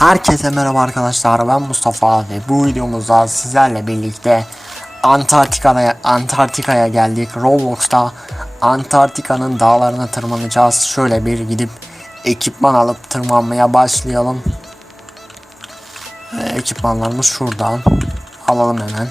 Herkese merhaba arkadaşlar ben Mustafa ve bu videomuzda sizlerle birlikte Antarktika'ya Antarktika'ya geldik. Roblox'ta Antarktika'nın dağlarına tırmanacağız. Şöyle bir gidip ekipman alıp tırmanmaya başlayalım. Ee, ekipmanlarımız şuradan alalım hemen.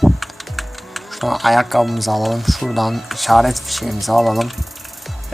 Şuradan ayakkabımızı alalım. Şuradan işaret fişeğimizi alalım.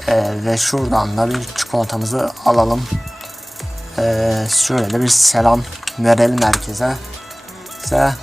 Ee, ve şuradan da bir çikolatamızı alalım. Ee, şöyle de bir selam verelim herkese. Size.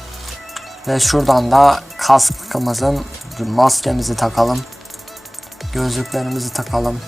Ve şuradan da kaskımızın maskemizi takalım. Gözlüklerimizi takalım.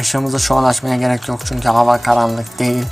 Işığımızı şu an açmaya gerek yok çünkü hava karanlık değil.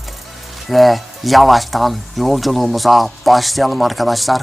Ve yavaştan yolculuğumuza başlayalım arkadaşlar.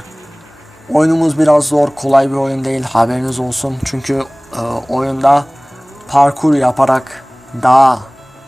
Oyunumuz biraz zor, kolay bir oyun değil haberiniz olsun. Çünkü e, oyunda parkur yaparak dağa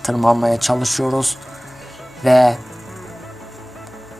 tırmanmaya çalışıyoruz ve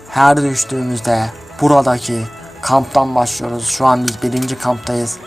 her düştüğümüzde buradaki kamptan başlıyoruz. Şu an biz birinci kamptayız.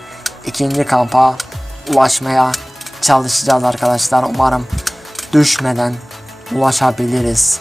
İkinci kampa ulaşmaya çalışacağız arkadaşlar. Umarım düşmeden ulaşabiliriz.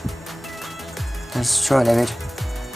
Biz şöyle bir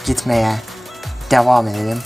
gitmeye devam edelim.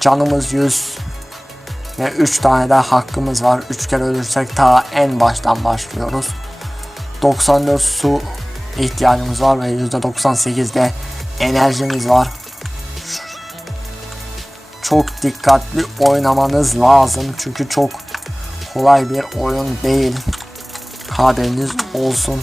Canımız 100 ve 3 tane de hakkımız var. 3 kere ölürsek ta en baştan başlıyoruz. 94 su ihtiyacımız var ve %98'de enerjimiz var. Çok dikkatli oynamanız lazım çünkü çok kolay bir oyun değil. Haberiniz olsun.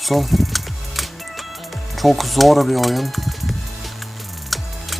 Son. Çok zor bir oyun.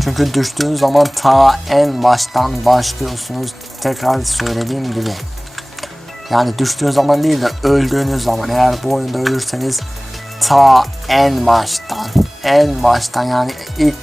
Çünkü düştüğünüz zaman ta en baştan başlıyorsunuz. Tekrar söylediğim gibi. Yani düştüğünüz zaman değil de öldüğünüz zaman eğer bu oyunda ölürseniz ta en baştan en baştan yani ilk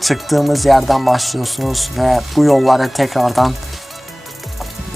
çıktığımız yerden başlıyorsunuz ve bu yollara tekrardan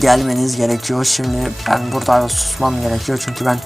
gelmeniz gerekiyor. Şimdi ben burada susmam gerekiyor çünkü ben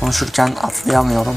konuşurken atlayamıyorum.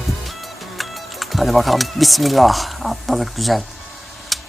Hadi bakalım. Bismillah. Atladık güzel.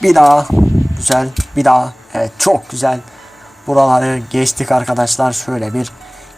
Bir daha. Güzel. Bir daha. Evet çok güzel. Buraları geçtik arkadaşlar. Şöyle bir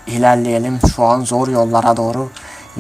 ilerleyelim. Şu an zor yollara doğru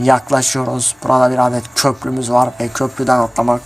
yaklaşıyoruz. Burada bir adet köprümüz var ve köprüden atlamak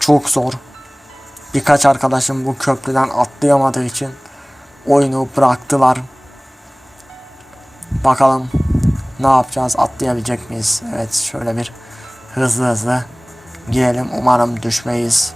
çok zor. Birkaç arkadaşım bu köprüden atlayamadığı için oyunu bıraktılar. Bakalım ne yapacağız? Atlayabilecek miyiz? Evet şöyle bir hızlı hızlı girelim. Umarım düşmeyiz.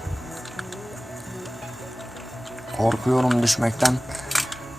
Korkuyorum düşmekten.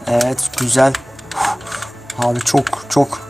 Evet güzel. Abi çok çok.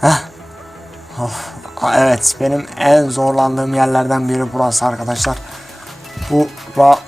Heh. Evet benim en zorlandığım yerlerden biri burası arkadaşlar. Bu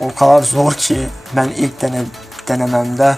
o kadar zor ki ben ilk dene denememde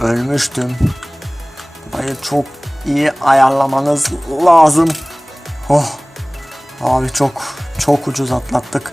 ölmüştüm. Burayı çok iyi ayarlamanız lazım. Oh. Abi çok çok ucuz atlattık.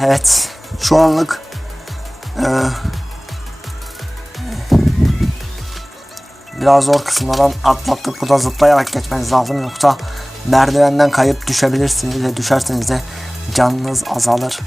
Evet şu anlık e, biraz zor kısımlardan atlattık. Burada zıplayarak geçmeniz lazım yoksa merdivenden kayıp düşebilirsiniz ve düşerseniz de canınız azalır.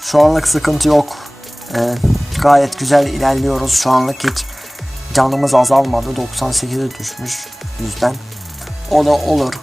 Şu anlık sıkıntı yok. Ee, gayet güzel ilerliyoruz. Şu anlık hiç canımız azalmadı. 98'e düşmüş yüzden. O da olur.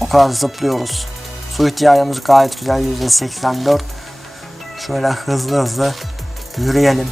O kadar zıplıyoruz. Su ihtiyacımız gayet güzel %84. Şöyle hızlı hızlı yürüyelim.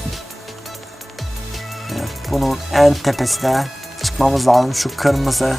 Bunun en tepesine çıkmamız lazım. Şu kırmızı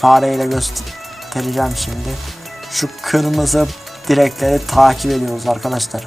fareyle göstereceğim şimdi. Şu kırmızı direkleri takip ediyoruz arkadaşlar.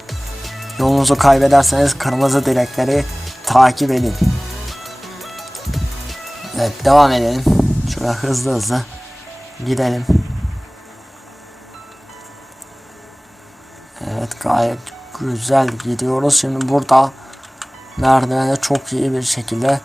Yolunuzu kaybederseniz kırmızı direkleri takip edin. Evet devam edelim. Şöyle hızlı hızlı gidelim. Evet gayet güzel gidiyoruz. Şimdi burada merdivene çok iyi bir şekilde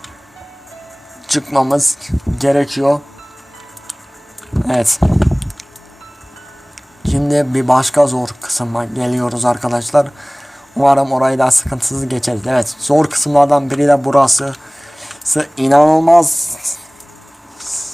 çıkmamız gerekiyor. Evet. Şimdi bir başka zor kısma geliyoruz arkadaşlar. Umarım orayı da sıkıntısız geçeriz. Evet zor kısımlardan biri de burası. İnanılmaz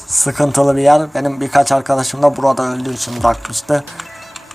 sıkıntılı bir yer. Benim birkaç arkadaşım da burada öldüğü için bırakmıştı.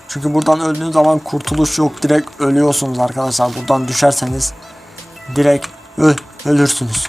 Çünkü buradan öldüğün zaman kurtuluş yok. Direkt ölüyorsunuz arkadaşlar. Buradan düşerseniz direkt öl ölürsünüz.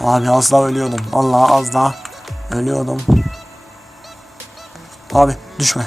Abi az daha ölüyordum. Vallahi az daha ölüyordum. Abi düşme.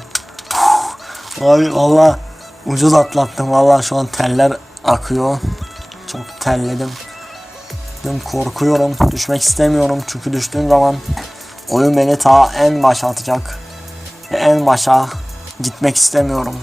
Abi valla Ucuz atlattım vallahi şu an teller akıyor. Çok terledim. Dedim korkuyorum. Düşmek istemiyorum çünkü düştüğüm zaman oyun beni ta en başa atacak. En başa gitmek istemiyorum.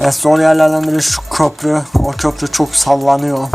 Ve zor yerlerden biri şu köprü. O köprü çok sallanıyor.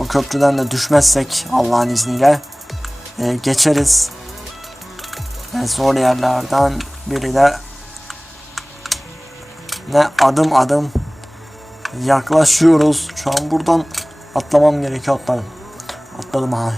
O köprüden de düşmezsek Allah'ın izniyle e, geçeriz. Ve zor yerlerden biri de ne adım adım yaklaşıyoruz. Şu an buradan atlamam gerekiyor atladım. Atladım abi.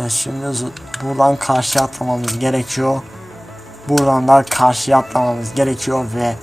Evet, şimdi buradan karşıya atlamamız gerekiyor. Buradan da karşıya atlamamız gerekiyor ve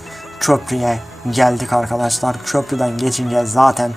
köprüye geldik arkadaşlar. Köprüden geçince zaten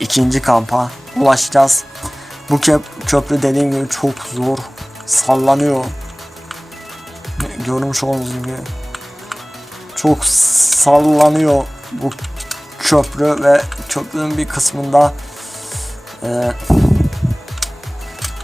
ikinci kampa ulaşacağız. Bu köp köprü dediğim gibi çok zor sallanıyor. Görmüş olduğunuz gibi çok sallanıyor bu köprü ve köprünün bir kısmında e,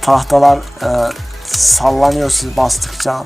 tahtalar e, sallanıyor siz bastıkça.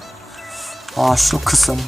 Aa şu kısım.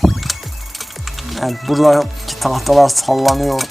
Evet buradaki tahtalar sallanıyor.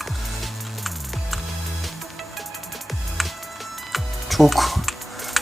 Çok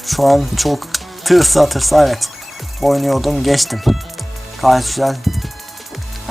şu an çok tırsa tırsa evet oynuyordum geçtim. Gayet güzel.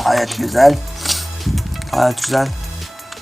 Gayet güzel. Gayet güzel.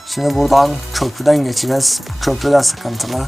Şimdi buradan köprüden geçeceğiz. Bu köprü de sıkıntılı.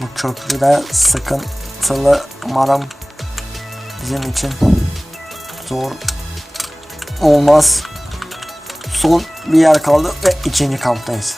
Bu köprü de sıkıntılı. Umarım bizim için zor olmaz. Son bir yer kaldı ve ikinci kamptayız.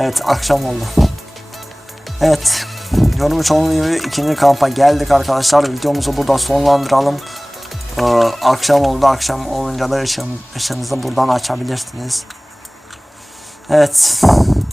Evet akşam oldu. Evet görmüş olduğunuz gibi ikinci kampa geldik arkadaşlar. Videomuzu burada sonlandıralım. Ee, akşam oldu. Akşam olunca da ışın, ışığınızı buradan açabilirsiniz. Evet.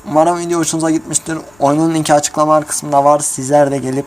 Umarım video hoşunuza gitmiştir. Oyunun linki açıklama kısmında var. Sizler de gelip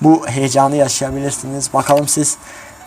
bu heyecanı yaşayabilirsiniz. Bakalım siz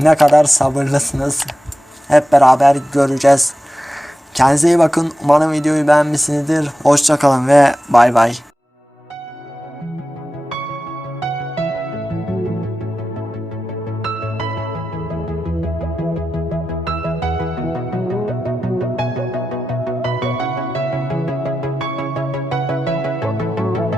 ne kadar sabırlısınız. Hep beraber göreceğiz. Kendinize iyi bakın. Umarım videoyu beğenmişsinizdir. Hoşçakalın ve bay bay.